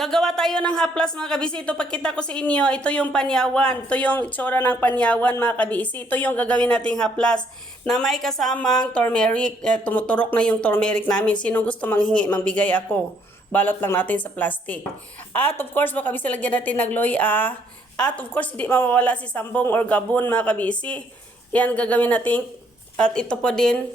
Gagawa tayo ng haplas mga kabisi. Ito pakita ko sa inyo. Ito yung panyawan. Ito yung itsura ng panyawan mga kabisi. Ito yung gagawin nating haplas na may kasamang turmeric. Eh, tumuturok na yung turmeric namin. Sino gusto manghingi, mambigay ako. Balot lang natin sa plastic. At of course mga kabisi, lagyan natin ng loya. At of course, hindi mawawala si sambong or gabon mga kabisi. Yan gagawin natin at ito po din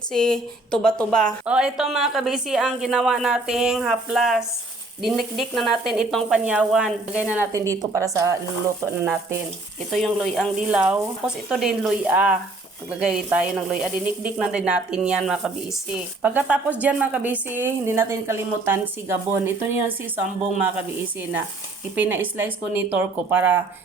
si tuba-tuba. O ito mga kabisi ang ginawa nating haplas. Dinikdik na natin itong panyawan. Lagay na natin dito para sa luluto na natin. Ito yung loyang dilaw. Tapos ito din loya. Maglagay tayo ng loya. Dinikdik na din natin yan mga kabisi. Pagkatapos dyan mga kabisi, hindi natin kalimutan si gabon. Ito yung si sambong mga kabisi na ipina-slice ko ni Torko para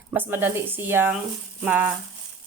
mas madali siyang ma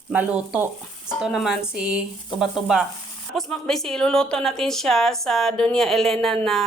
maluto. Ito naman si tuba-tuba. Tapos makabisi, iluluto natin siya sa Dunya Elena na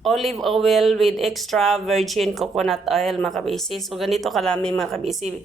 olive oil with extra virgin coconut oil mga kabisi. So ganito kalami mga kabisi.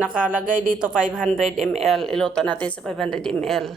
Nakalagay dito 500 ml. Iluto natin sa 500 ml.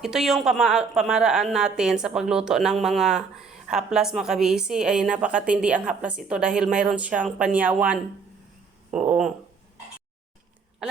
Ito yung pama- pamaraan natin sa pagluto ng mga haplas mga kabisi. Ay napakatindi ang haplas ito dahil mayroon siyang panyawan.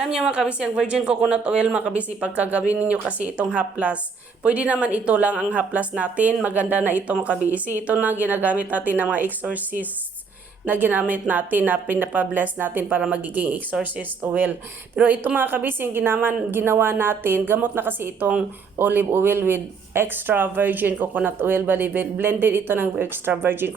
Alam niyo mga kabisi, ang virgin coconut oil mga kabisi, pagkagawin ninyo kasi itong haplas, pwede naman ito lang ang haplas natin. Maganda na ito mga kabisi. Ito na ginagamit natin ng mga exorcists na ginamit natin na pinapabless natin para magiging exorcist oil. Pero ito mga kabisi, ginaman, ginawa natin, gamot na kasi itong olive oil with extra virgin coconut oil. Bali, blended ito ng extra virgin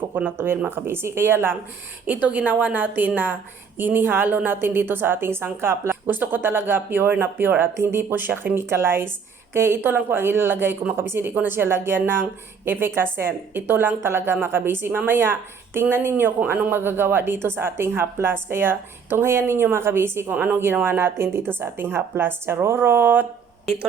coconut oil mga kabisi. Kaya lang, ito ginawa natin na inihalo natin dito sa ating sangkap. Gusto ko talaga pure na pure at hindi po siya chemicalized. Kaya ito lang po ang ilalagay ko makabisi. Hindi ko na siya lagyan ng efficacy. Ito lang talaga makabisi. Mamaya, tingnan ninyo kung anong magagawa dito sa ating haplas. Kaya tunghayan ninyo makabisi kung anong ginawa natin dito sa ating haplas. Charorot. Ito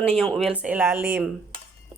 na yung oil sa ilalim.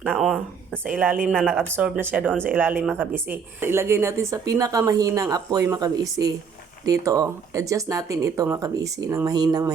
Na oh, sa ilalim na nag-absorb na siya doon sa ilalim makabisi. Ilagay natin sa pinakamahinang apoy makabisi. Dito oh, adjust natin ito makabisi ng mahinang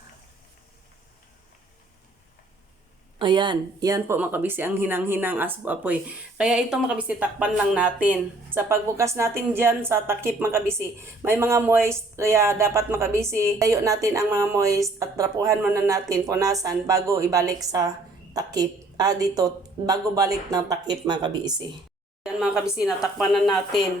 Ayan, yan po makabisi ang hinang-hinang as apoy. Kaya ito makabisi, takpan lang natin. Sa pagbukas natin dyan sa takip makabisi, may mga moist, kaya dapat makabisi. Tayo natin ang mga moist at trapuhan muna natin, punasan, bago ibalik sa takip. Ah, dito, bago balik ng takip makabisi. Yan mga kabisi, natakpan na natin.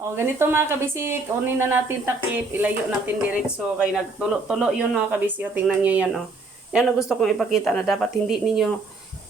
O, ganito mga kabisi, kunin na natin takip, ilayo natin diretso, kaya nagtulo-tulo yun mga kabisi, o, tingnan nyo yan, o. Yan ang gusto kong ipakita na dapat hindi ninyo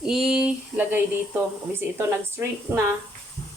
ilagay dito. Kasi ito nag-shrink na.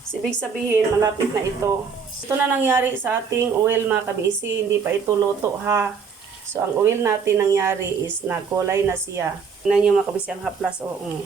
So, ibig sabihin, malapit na ito. Ito na nangyari sa ating oil mga kabisi. Hindi pa ito luto ha. So, ang oil natin nangyari is nagkulay na siya. Tingnan nyo mga kabisi ang haplas. O, um.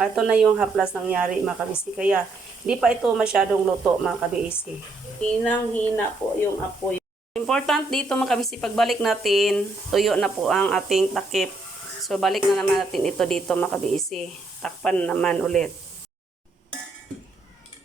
Ito na yung haplas nangyari mga kabisi. Kaya, hindi pa ito masyadong luto mga kabisi. Hinang-hina po yung apoy. Important dito mga kabisi, pagbalik natin, tuyo na po ang ating takip. So, balik na naman natin ito dito mga kabisi. Takpan naman ulit.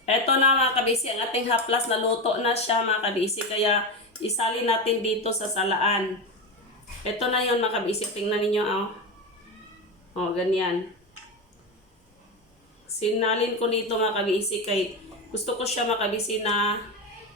Ito na mga kabisi, ang ating haplas na luto na siya mga kabisi. Kaya, isali natin dito sa salaan. Ito na yon mga kabisi. Tingnan ninyo, oh. Oh, ganyan. Sinalin ko nito mga kabisi kay gusto ko siya makabisi na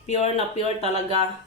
pure na pure talaga.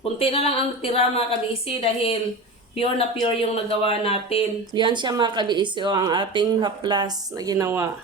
Kunti na lang ang tira mga kabisi dahil pure na pure yung nagawa natin. Yan siya mga kabisi o ang ating haplas na ginawa.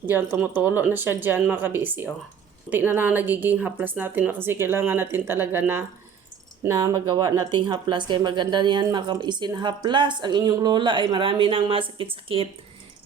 Diyan tumutulo na siya diyan mga kabisi o. Kunti na nagiging haplas natin kasi kailangan natin talaga na na magawa nating haplas. Kaya maganda yan mga kabisi na haplas. Ang inyong lola ay marami nang masakit-sakit.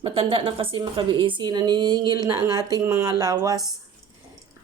Matanda na kasi mga kabisi, naniningil na ang ating mga lawas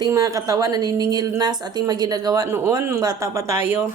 ating mga katawan naniningil na sa ating mga ginagawa noon, bata pa tayo.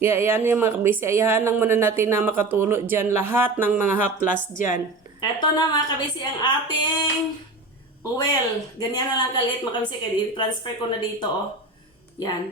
Kaya yan yung mga kabisi, ayahan muna natin na makatulog dyan lahat ng mga haplas dyan. Ito na mga kabisi ang ating oil. Ganyan na lang kalit mga kabisi, kaya i-transfer ko na dito oh. Yan.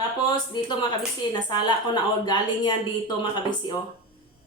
Tapos dito mga kabisi, nasala ko na oh, galing yan dito mga kabisi oh.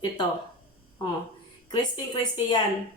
Ito. Oh. Crispy crispy yan.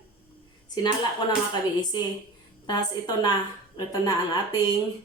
Sinala ko na mga kabisi. Tapos ito na, ito na ang ating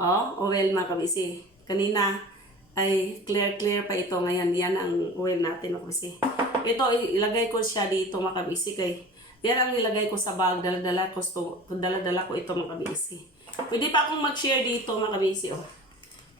oh, oil mga kabisi. Kanina ay clear clear pa ito ngayon. Yan ang oil natin kabisi. Ito ilagay ko siya dito mga kabisi kay yan ang nilagay ko sa bag, dala-dala ko, sto- dala-dala ko ito mga kabisi. Pwede pa akong mag-share dito mga kabisi. Oh.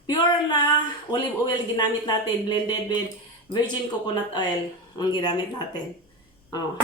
Pure na olive oil ginamit natin blended with virgin coconut oil ang ginamit natin. Oh.